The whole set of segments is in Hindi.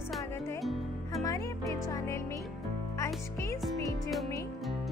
स्वागत है। हमारे अपने चैनल में आज के इस वीडियो में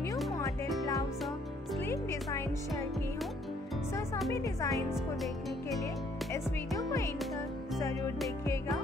न्यू मॉडल ब्लाउज और स्लीव डिज़ाइन शेयर की हूँ। सो सभी डिज़ाइंस को देखने के लिए इस वीडियो को एंड तक ज़रूर देखिएगा।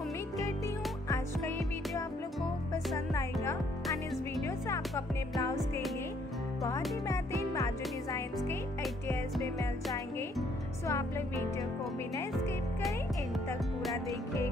उम्मीद करती हूँ आज का ये वीडियो आप लोग को पसंद आएगा। एंड इस वीडियो से आपको अपने ब्लाउज के लिए बहुत ही बेहतरीन बाजू डिज़ाइन के आइडियाज़ भी मिल जाएँगे। सो आप लोग वीडियो को बिना स्किप करें, एंड तक पूरा देखिएगा।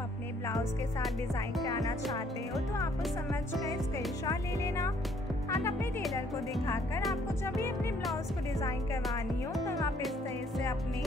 आप अपने ब्लाउज के साथ डिज़ाइन कराना चाहते हो तो आप समझ कर स्क्रीन ले लेना। आप अपने टेलर को दिखाकर आपको जब भी अपने ब्लाउज को डिज़ाइन करवानी हो तो आप इस तरह से अपने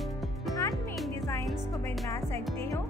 हैंड मेड डिज़ाइंस को बनवा सकते हो।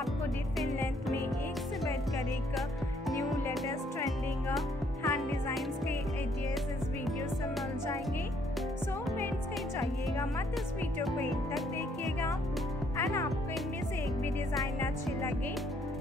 आपको डिफरेंट लेंथ में एक से बढ़कर एक new latest trending hand designs के आइडियाज़ इस वीडियो से मिल जाएँगे। सो फ्रेंड्स कहीं जाइएगा मत, इस वीडियो को इन तक देखिएगा। एंड आपको इनमें से एक भी डिज़ाइन अच्छी लगे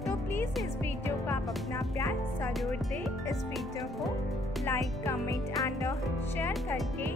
तो प्लीज़ इस वीडियो को आप अपना प्यार ज़रूर दें। इस वीडियो को लाइक कमेंट एंड शेयर करके।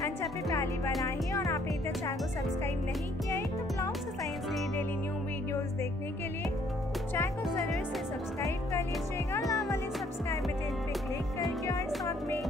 एंड जब भी पहली बार आए हैं और आपने इधर चैनल को सब्सक्राइब नहीं किया है तो ब्लॉग साइंस के डेली न्यू वीडियोस देखने के लिए चैनल को ज़रूर से सब्सक्राइब कर लीजिएगा। लाल वाले सब्सक्राइब बटन पे क्लिक करके और साथ में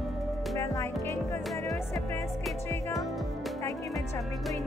बेल आइकन को ज़रूर से प्रेस कीजिएगा। ताकि मैं जब भी कोई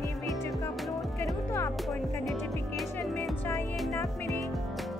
इनका नोटिफिकेशन मिल जाए एंड आप मेरी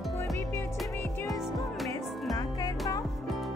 कोई भी फ्यूचर वीडियोज़ को मिस ना कर पाओ।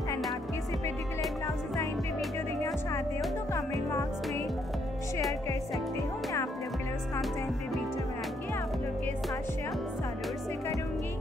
एंड आप किसी पर्टिकुलर ब्लाउज डिज़ाइन पे वीडियो देखना चाहते हो तो कमेंट बॉक्स में शेयर कर सकते हो। मैं आप लोग के लिए उस कंटेंट पे वीडियो बना के आप लोग के साथ शेयर ज़रूर से करूँगी।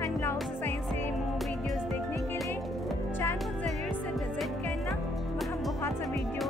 एंड ब्लाउज डिज़ाइन से मूव वीडियोस देखने के लिए चैनल को ज़रूर से विज़िट करना। वहाँ बहुत से वीडियोस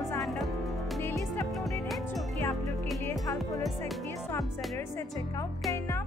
हो सकती है, सो आप ज़रूर से चेकआउट करना।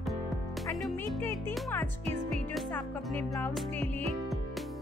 एंड उम्मीद करती हूँ आज की इस वीडियो से आपको अपने ब्लाउज के लिए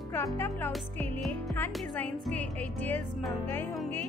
क्रॉपटा ब्लाउज के लिए हैंड डिज़ाइन के आइडियाज़ मिल गए होंगे।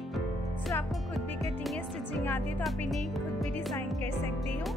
सो आपको खुद भी कटिंग या स्टिचिंग आती है तो आप इन्हें खुद भी डिज़ाइन कर सकते हो।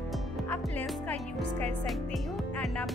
आप लेस का यूज़ कर सकते हो एंड आप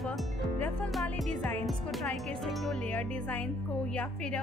रफल वाले डिज़ाइंस को ट्राई कर सकते हो लेयर डिज़ाइन को या फिर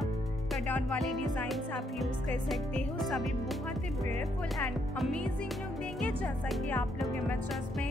कट आउट वाले डिज़ाइन आप यूज़ कर सकते हो। सभी बहुत ही ब्यूटीफुल एंड अमेजिंग लुक देंगे, जैसा कि आप लोग इमेजेस में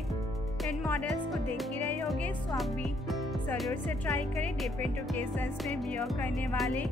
इन मॉडल्स को देख ही रहे होंगे। सो आप भी ज़रूर से ट्राई करें। डिफरेंट ओकेजन्स में वियर करने वाले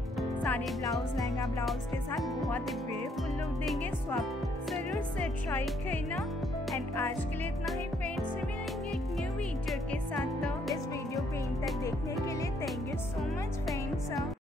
साड़ी ब्लाउज लहंगा ब्लाउज के साथ बहुत ही ब्यूटीफुल लुक देंगे। सो आप ज़रूर से ट्राई करना।